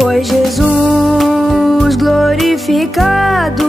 Foi Jesus glorificado,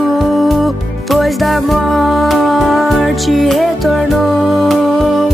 pois da morte retornou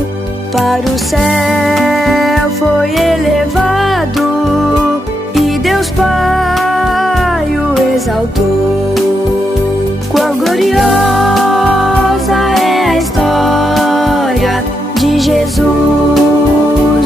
para o céu, foi elevado e Deus Pai o exaltou. Quão gloriosa é a história de Jesus,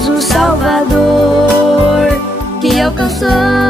o Salvador, que alcançou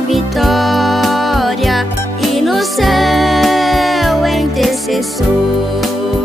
vitória e no céu intercessor.